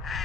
Ha ha!